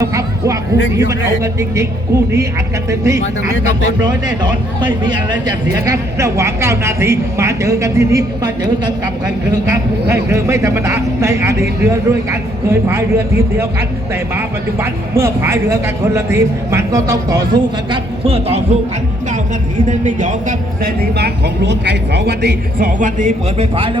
ครับว่าคู่นี้มันเอากันจริงๆ คู่นี้อัดกันเต็มที่อัดกันเต็มร้อยแน่นอน ไม่มีอะไรจะเสียครับระหว่าง9นาทีมาเจอกันที่นี้มาเจอกันกับไข่เคืองครับไข่เคืองไม่ธรรมดาในอดีตเรือด้วยกัน เคยพายเรือทีมเดียวกัน แต่มาปัจจุบันเมื่อพายเรือกันคนละทีมมันก็ต้องต่อสู้กันครับเมื่อต่อสู้กัน9นาทีนั้นไม่ยอมครับในทีมานของหลวงไก่สองวันดีสองวันดีเปิดไปพายแล้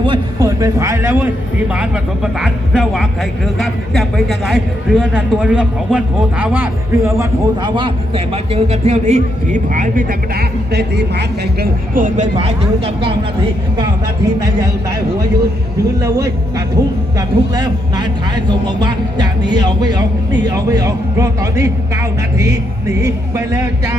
วเว้ยเปิดไปพายแล้วเว้ยทีมานผสมผสานระหว่างไข่เคืองครับจะเป็นยังไงเรือนั้นตัวเรือของวัดโพธาวาสเรือวัดโพธาวาสแต่มาเจอกันเที่ยวนี้ผีผายไม่ธรรมดาในทีมานไข่เคืองเปิดไปผายเจอกัน9นาทีเก้านาทีนายใหญ่นายหัวยืนยืนแล้วเว้ยกระทุกกระทุกแล้วนายถ่ายส่งออกมาจะหนีออกไม่ออกหนีออกไม่ออกเพราะตอนนี้เก้านาทีหนีไปแล้วจ้า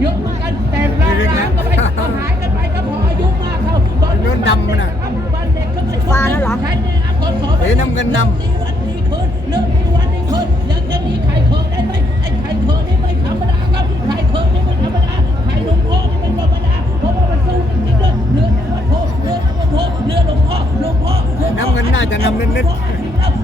เยอะเหมือนกันเยอะเหมือนกันแต่ลาล้างก็ไปก็หายกันไปครับพออายุมากเขาตอนรุ่นดำมันน่ะครับวันเด็กก็ไม่ฟ้าแล้วเหรอใช้ในอัพคนสอเฮ้ยน้ำเงินดำนี้วันนี้คืนเรื่องนี้วันนี้คืนยังจะมีใครเคยได้ไหมไอ้ใครเคยนี่ไม่ธรรมดาครับใครเคยนี่ไม่ธรรมดาใครลุงพ่อนี่ไม่ธรรมดาเพราะว่ามันสู้จริงๆด้วยเรือวัดโพเรือวัดโพเรือหลวงพ่อหลวงพ่อหลวงพ่อน้ำเงินน่าจะนำนิด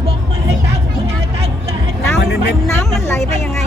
บอกไม่ให้ตั้งไม่ให้ตั้งแต่ให้ตั้งน้ำมันน้ำมันไหลไปยังไง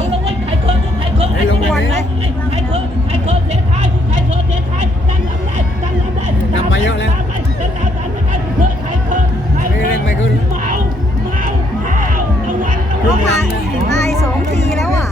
เขาวังพาตายสองทีแล้วอะ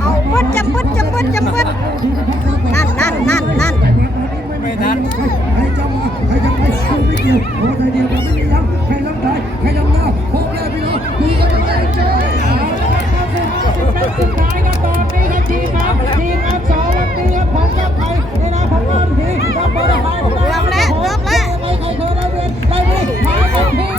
เอาปึ๊ดจะปึ๊ดจะปึ๊ดจะปึ๊ดนั่นนั่นนั่นนั่นไม่ทัน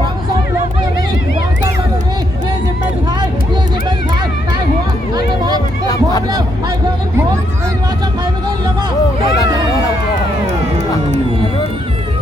วางซ้อมลงไปตรงนี้วางซ้อมลงตรงนี้ยี่สิบเป็นสุดท้ายยี่สิบเป็นสุดท้ายตายหัวตายนี้หมดก็หมดแล้วไปเพื่อนผมเองมาจะไปไม่ขึ้นแล้วก็ได้ตามที่เราบอก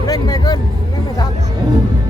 เล่งไม่ขึ้นเร่งไม่ทัน